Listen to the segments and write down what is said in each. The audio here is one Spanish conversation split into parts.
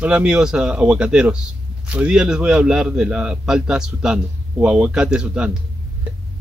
Hola amigos aguacateros, hoy día les voy a hablar de la palta sutano o aguacate sutano.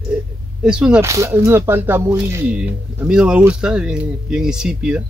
Eh, es una, una palta muy, a mí no me gusta, bien, insípida,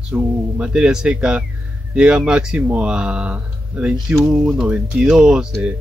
su materia seca llega máximo a 21, 22 de,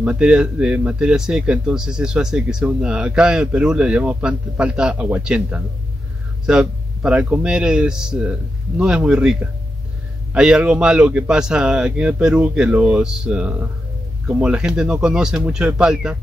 materia, de materia seca, entonces eso hace que sea una, acá en el Perú le llamamos palta aguachenta, ¿no? o sea, para comer es, eh, no es muy rica hay algo malo que pasa aquí en el Perú que los ah, como la gente no conoce mucho de palta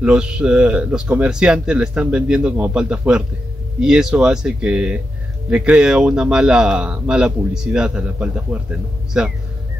los, ah, los comerciantes le están vendiendo como palta fuerte. Y eso hace que le crea una mala mala publicidad a la palta fuerte no o sea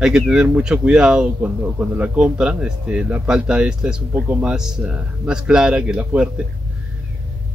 hay que tener mucho cuidado cuando, cuando la compran. Este, la palta esta es un poco más, ah, más clara que la fuerte.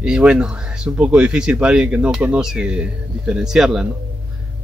Y bueno es un poco difícil para alguien que no conoce diferenciarla no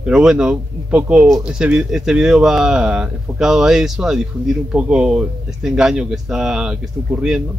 pero bueno, un poco ese, este video va enfocado a eso, a difundir un poco este engaño que está, que está ocurriendo.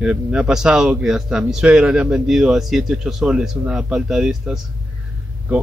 me ha pasado que hasta a mi suegra le han vendido a 7, 8 soles una palta de estas,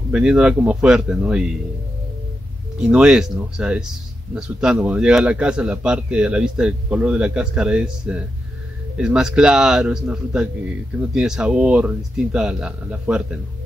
vendiéndola como fuerte, ¿no? Y, y no es, ¿no? O sea, es asustando. Cuando llega a la casa, la parte, a la vista del color de la cáscara es, eh, es más claro, es una fruta que, que no tiene sabor, distinta a la, a la fuerte, ¿no?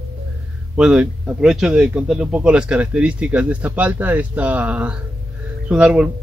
Bueno, aprovecho de contarle un poco las características de esta palta. Esta es un árbol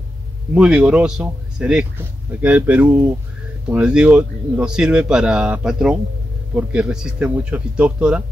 muy vigoroso, es erecto. Acá en el Perú, como les digo, nos sirve para patrón porque resiste mucho a fitóptora.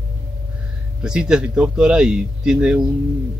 Resiste a fitóptora y tiene un,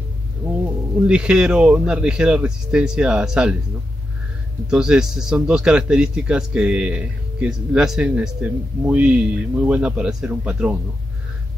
ligero, una ligera resistencia a sales, ¿no? Entonces son dos características que, que la hacen este, muy, muy buena para ser un patrón, ¿no?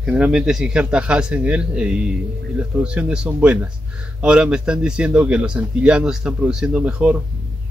Generalmente se injerta Haas en él eh, y, las producciones son buenas. Ahora me están diciendo que los antillanos están produciendo mejor.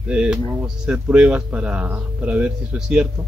Eh, vamos a hacer pruebas para, para, ver si eso es cierto.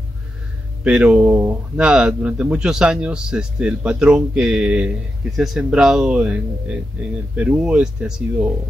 Pero nada, durante muchos años este, el patrón que, que se ha sembrado en, en, el Perú este, ha sido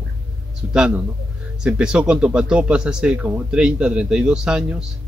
sutano. ¿no? Se empezó con topatopas hace como 30, 32 años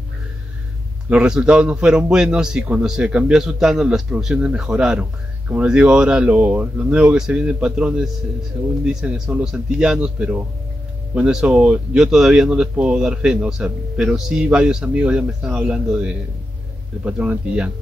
los resultados no fueron buenos y cuando se cambió a Sutano las producciones mejoraron. Como les digo ahora, lo, nuevo que se viene en patrones, eh, según dicen, son los antillanos, pero bueno, eso yo todavía no les puedo dar fe, ¿no? O sea, pero sí varios amigos ya me están hablando de, del patrón antillano.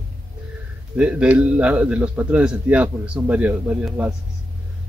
De, los patrones antillanos, porque son varias, varias razas.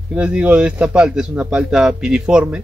¿Qué les digo de esta palta? Es una palta piriforme.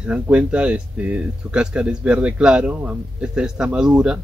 Se dan cuenta, este, su cáscara es verde claro, esta está madura,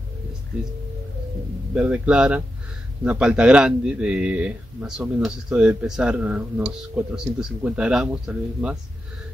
verde clara, una palta grande de más o menos esto debe pesar unos 450 gramos, tal vez más.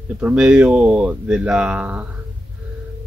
El promedio de la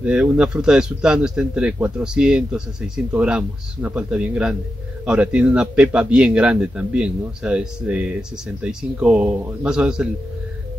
de una fruta de sultano está entre 400 a 600 gramos, una palta bien grande. Ahora tiene una pepa bien grande también, ¿no? O sea, es de 65, más o menos el,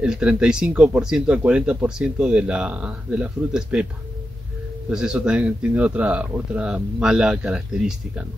el 35% al 40% de la, de la fruta es pepa. Entonces eso también tiene otra, otra mala característica. ¿no?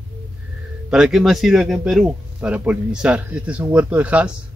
¿Para qué más sirve acá en Perú? Para polinizar. Este es un huerto de Haas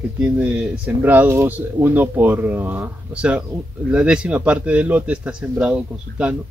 que tiene sembrados uno por, uh, o sea, la décima parte del lote está sembrado con sultano.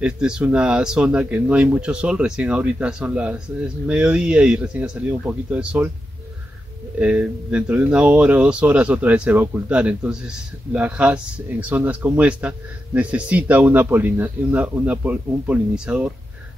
Esta es una zona que no hay mucho sol, recién ahorita son las es mediodía y recién ha salido un poquito de sol. Eh, dentro de una hora o dos horas otra vez se va a ocultar. Entonces la haz en zonas como esta necesita una, polina, una, un polinizador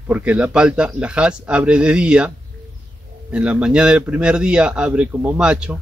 porque la palta, la haz abre de día, en la mañana del primer día abre como macho,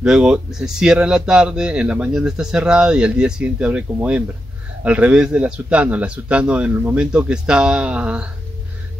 luego se cierra en la tarde, en la mañana está cerrada y al día siguiente abre como hembra. Al revés de la sutano, la sutano en el momento que está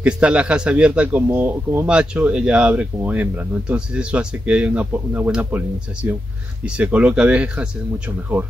que está la jasa abierta como, como macho, ella abre como hembra, ¿no? Entonces eso hace que haya una, buena polinización y se coloca abejas es mucho mejor.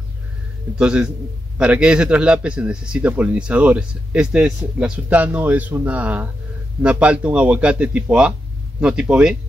Entonces, para que ese traslape se necesita polinizadores. Este es la sultano, es una, una palta, un aguacate tipo A, no tipo B,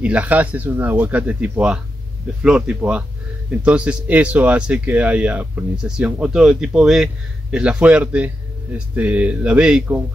y la jasa es un aguacate tipo A, de flor tipo A. Entonces eso hace que haya polinización. Otro de tipo B es la fuerte, este, la bacon,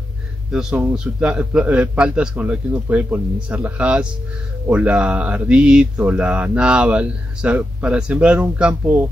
esos son eh, paltas con las que uno puede polinizar la Haas o la Ardit o la Naval. Para sembrar un campo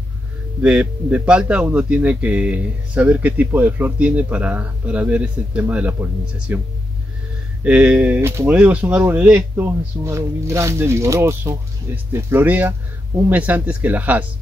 de, palta uno tiene que saber qué tipo de flor tiene para, ver ese tema de la polinización. Eh, como le digo, es un árbol erecto, es un árbol bien grande, vigoroso, este, florea un mes antes que la Haas.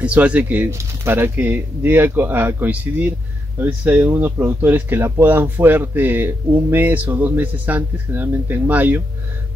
Eso hace que para que llegue a coincidir, a veces hay algunos productores que la podan fuerte un mes o dos meses antes, generalmente en mayo,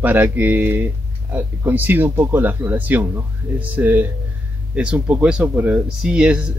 para que ah, coincida un poco la floración, ¿no? Es, eh, es un poco eso, pero sí es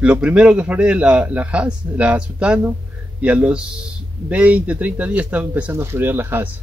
lo primero que florece la, la Haas, la Azutano, y a los 20, 30 días estaba empezando a florear la Haas.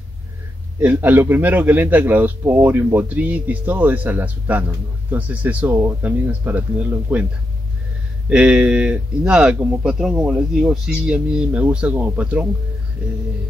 a lo primero que le entra cladosporium, botritis, todo es al azutano, ¿no? Entonces eso también es para tenerlo en cuenta. Eh, y nada, como patrón, como les digo, sí, a mí me gusta como patrón. Eh,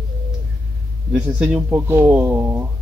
les enseño un poco...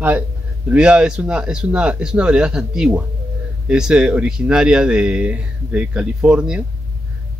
Ah, es una, es, una, es una variedad antigua. Es eh, originaria de, de California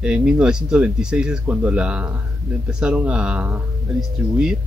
en 1926 es cuando la, empezaron a, distribuir.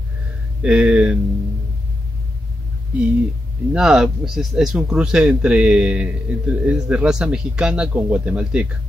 Em, y, nada, pues es, un cruce entre, es de raza mexicana con guatemalteca.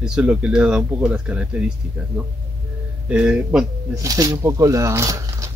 Eso es lo que le da un poco las características, ¿no? Eh, bueno, les enseño un poco la,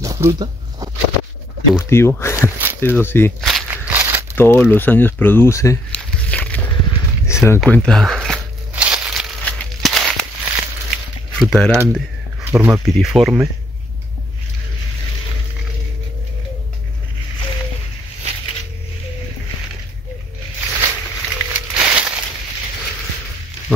la fruta. Productivo, eso sí, todos los años produce. Si se dan cuenta, fruta grande, forma piriforme.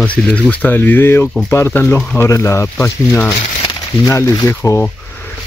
Si les gusta el video, compártanlo. Ahora en la página final les dejo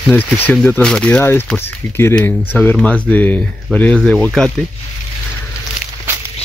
una descripción de otras variedades por si quieren saber más de variedades de aguacate.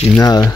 Y nada,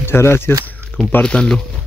muchas gracias, compártanlo.